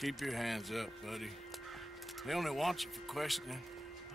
Keep your hands up, buddy. They only want you for questioning.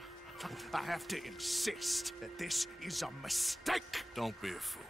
I have to insist that this is a mistake. Don't be a fool.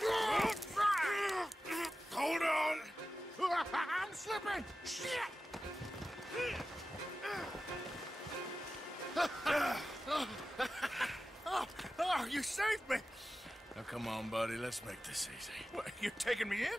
Hold on! I'm slipping! Shit! oh, oh, you saved me! Now come on, buddy, let's make this easy. What, you're taking me in?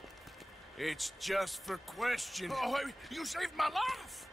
It's just for questioning. Oh, you saved my life!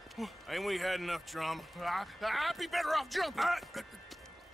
Ain't we had enough drama? I, I'd be better off jumping. I,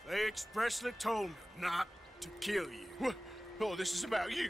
they expressly told me not to kill you. Oh, this is about you.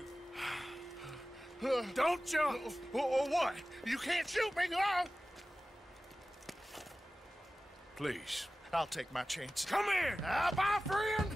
Don't jump! Oh, oh, what? You can't shoot me, oh! Please. I'll take my chance. Come here! Ah, bye, friend!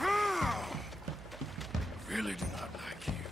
really do not like you.